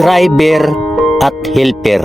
driver at helper.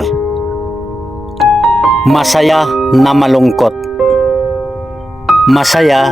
Masaya na malungkot. Masaya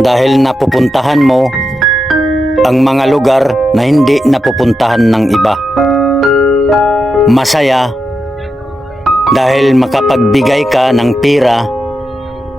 dahil napupuntahan mo ang mga lugar na hindi napupuntahan ng iba. Masaya dahil makapagbigay ka ng pera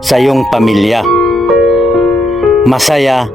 sa iyong pamilya. Masaya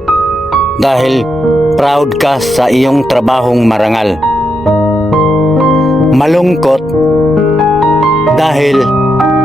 dahil proud ka sa iyong trabahong marangal. Malungkot dahil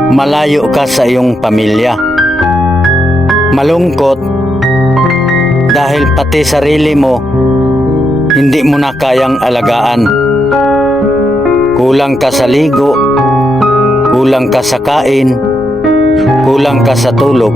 malayo ka sa iyong pamilya. Malungkot dahil pati sarili mo hindi mo na kayang alagaan. Kulang ka sa ligo, kulang ka sa kain, kulang ka sa tulog.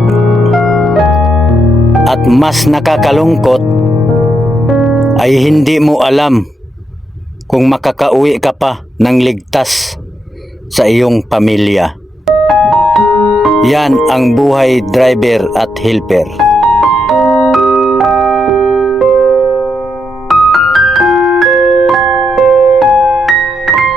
At mas nakakalungkot ay hindi mo alam kung makakauwi ka pa ng ligtas sa iyong pamilya. Yan ang buhay driver at helper.